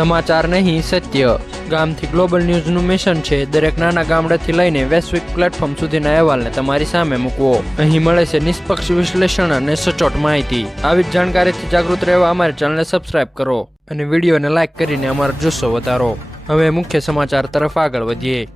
સમાચાર નહીં, સત્ય. ગામથી ગ્લોબલ ન્યૂઝનું મિશન છે, દરેક નાના ગામડાથી લઈને વૈશ્વિક પ્લેટફોર્મ સુધીના અહેવાલને તમારી સામે મૂકવો. અહીં મળે છે નિષ્પક્ષ વિશ્લેષણ અને સચોટ માહિતી. આવી જ જાણકારીથી જાગૃત રહેવા અમારી ચેનલને સબસ્ક્રાઇબ કરો અને વિડીયોને લાઇક કરીને અમારો જુસ્સો વધારો. હવે મુખ્ય સમાચાર તરફ આગળ વધીએ.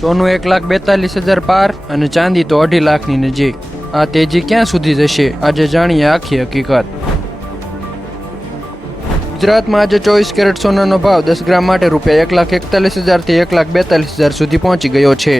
સોનું એક લાખ બેતાલીસ હજાર પાર અને ચાંદી તો અઢી લાખની નજીક. આ તેજી ક્યાં સુધી જશે? આજે જાણીએ આખી હકીકત. ગુજરાતમાં આજે ચોવીસ કેરેટ સોનાનો ભાવ દસ ગ્રામ માટે રૂપિયા એક લાખ એકતાલીસ હજારથી એક લાખ બેતાલીસ હજાર સુધી પહોંચી ગયો છે.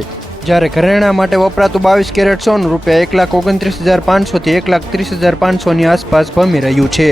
જ્યારે ઘરેણા માટે વપરાતું બાવીસ કેરેટ સોનું રૂપિયા એક લાખ ઓગણત્રીસ હજાર પાંચસોથી એક લાખ ત્રીસ હજાર પાંચસોની આસપાસ ભમી રહ્યું છે.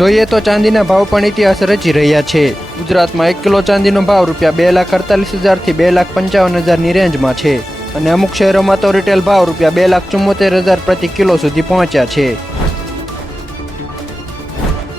જોઈએ તો ચાંદીના ભાવ પણ ઇતિહાસ રચી રહ્યા છે. ગુજરાતમાં એક કિલો ચાંદીનો ભાવ રૂપિયા બે લાખ અડતાલીસ હજારથી બે લાખ પંચાવન હજારની રેન્જમાં છે અને અમુક શહેરોમાં તો રિટેલ ભાવ રૂપિયા બે લાખ ચુમ્મોતેર હજાર પ્રતિ કિલો સુધી પહોંચ્યા છે.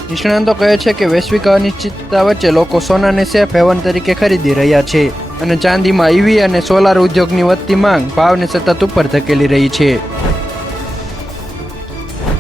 નિષ્ણાંતો કહે છે કે વૈશ્વિક અનિશ્ચિતતા વચ્ચે લોકો સોનાને સેફ હેવન તરીકે ખરીદી રહ્યા છે અને ચાંદીમાં ઈવી અને સોલાર ઉદ્યોગની વધતી માંગ ભાવને સતત ઉપર ધકેલી રહી છે.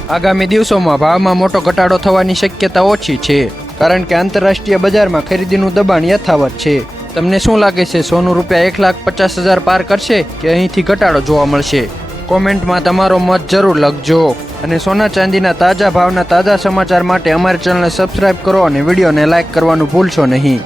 આગામી દિવસોમાં ભાવમાં મોટો ઘટાડો થવાની શક્યતા ઓછી છે, કારણ કે આંતરરાષ્ટ્રીય બજારમાં ખરીદીનું દબાણ યથાવત છે. તમને શું લાગે છે, સોનું રૂપિયા એક લાખ પચાસ હજાર પાર કરશે કે અહીંથી ઘટાડો જોવા મળશે? કોમેન્ટમાં તમારો મત જરૂર લખજો. અને સોના ચાંદીના તાજા ભાવના તાજા સમાચાર માટે અમારી ચેનલને સબસ્ક્રાઇબ કરો અને વિડીયોને લાઇક કરવાનું ભૂલશો નહીં.